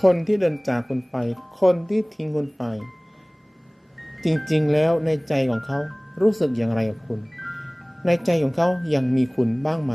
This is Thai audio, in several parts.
คนที่เดินจากคุณไป คนที่ทิ้งคุณไป จริงๆแล้วในใจของเขารู้สึกอย่างไรกับคุณ ในใจของเขายังมีคุณบ้างไหม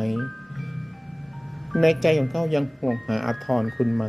ในใจของเขายังห่วงหาอาทรคุณไหม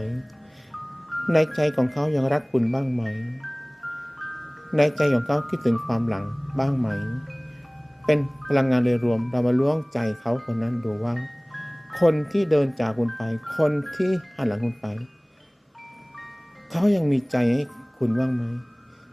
ในใจของเขายังรักคุณบ้างไหม ในใจของเขาคิดถึงความหลังบ้างไหม เป็นพลังงานโดยรวมเรามาล้วงใจเขาคนนั้นดูว่า คนที่เดินจากคุณไป คนที่หันหลังคุณไป เขายังมีใจให้คุณบ้างไหม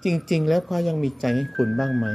จริงๆ แล้วเขายังมีใจให้คุณบ้างไหม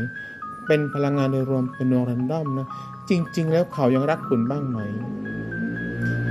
เป็นพลังงานโดยรวมเป็นดวงรันดอมนะ จริง ๆ แล้วเขายังรักคุณบ้างไหม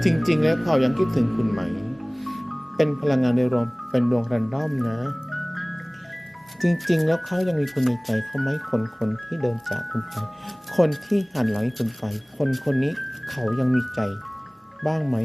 จริง ๆ แล้วเขายังคิดถึงคุณไหม เป็นพลังงานโดยรวมเป็นดวงรันดอมนะ จริง ๆ แล้วเขายังมีคุณในใจเขาไหมคนคนที่เดินจากคุณไป คนที่หันหลังให้คุณไป คนคนนี้เขายังมีใจบ้างไหม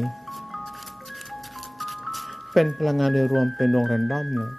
เป็นพลังงานโดยรวมเป็นดวงรันดอมเนะ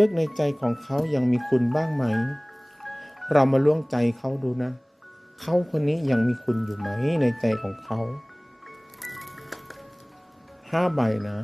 ลึกๆในใจของเขายังมีคุณบ้างไหม เรามาล่วงใจเขาดูนะ เขาคนนี้ยังมีคุณอยู่ไหมในใจของเขา ห้าใบนะ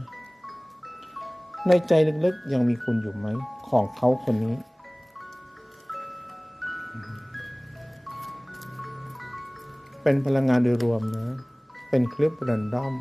ในใจลึกๆยังมีคุณอยู่ไหม ของเขาคนนี้ เป็นพลังงานโดยรวมนะ เป็นคลิปรันดอม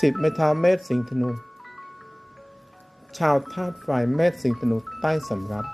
สิบเมทาเมษสิงห์ธนู ชาวธาตุไฟเมษสิงห์ธนูใต้สำรับ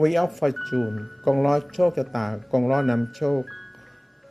วีออฟฟอร์จูนกองล้อโชคชะตากองล้อนำโชค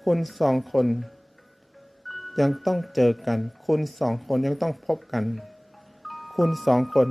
คุณสองคน ยังต้องเจอกัน คุณสองคนยังต้องพบกัน คุณสองคน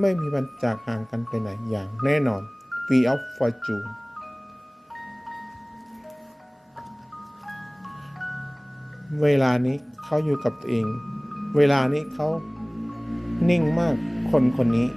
ไม่มีวันจากห่างกันไปไหนอย่างแน่นอน V of Fortune เวลานี้เขาอยู่กับตัวเอง เวลานี้เขานิ่งมากคนคนนี้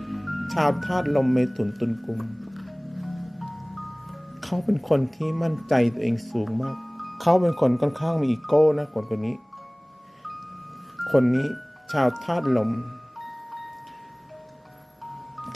ชาวธาตุลมเมถุนตุลกุม เขาเป็นคนที่มั่นใจตัวเองสูงมาก เขาเป็นคนค่อนข้างมีอีโก้นะคนคนนี้ คนนี้ชาวธาตุลม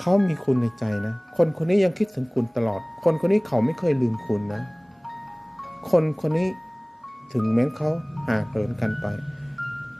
เขามีคุณในใจนะ คนคนนี้ยังคิดถึงคุณตลอด คนคนนี้เขาไม่เคยลืมคุณนะ คนคนนี้ถึงแม้เขาห่างเหินกันไป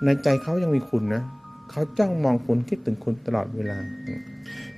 ในใจเขายังมีคุณนะเขาจ้องมองคุณคิดถึงคุณตลอดเวลา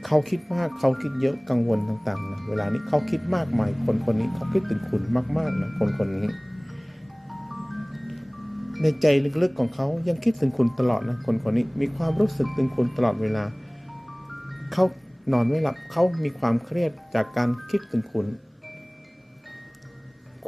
เขาคิดมากเขาคิดเยอะกังวลต่างๆนะเวลานี้เขาคิดมากมายคนคนนี้เขาคิดถึงคุณมากๆนะคนคนนี้ ในใจลึกๆของเขายังคิดถึงคุณตลอดนะคนคนนี้มีความรู้สึกถึงคุณตลอดเวลาเขา นอนไม่หลับเขามีความเครียดจากการคิดถึงคุณ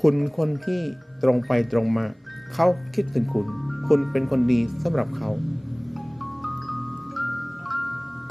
คุณคนที่ตรงไปตรงมา เขาคิดถึงคุณ คุณเป็นคนดีสำหรับเขา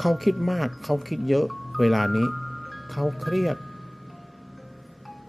เขาคิดมาก เขาคิดเยอะเวลานี้ เขาเครียด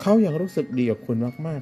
เขายังรู้สึกดีกับคุณมาก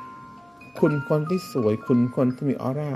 ๆ คุณคนที่สวย คุณคนที่มีออร่า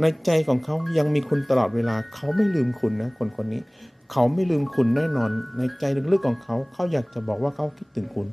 ในใจของเขายังมีคุณตลอดเวลา เขาไม่ลืมคุณนะคนคนนี้ เขาไม่ลืมคุณแน่นอน ในใจลึกๆของเขา เขาอยากจะบอกว่าเขาคิดถึงคุณ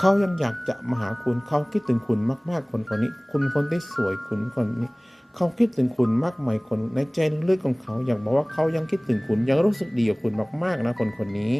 เขายังอยากจะมาหาคุณ เขาคิดถึงคุณมากๆคนคนนี้ คุณคนที่สวยคุณคนนี้ เขาคิดถึงคุณมากมายคน ในใจลึกๆของเขา อยากบอกว่าเขายังคิดถึงคุณ ยังรู้สึกดีกับคุณมากๆนะคนคนนี้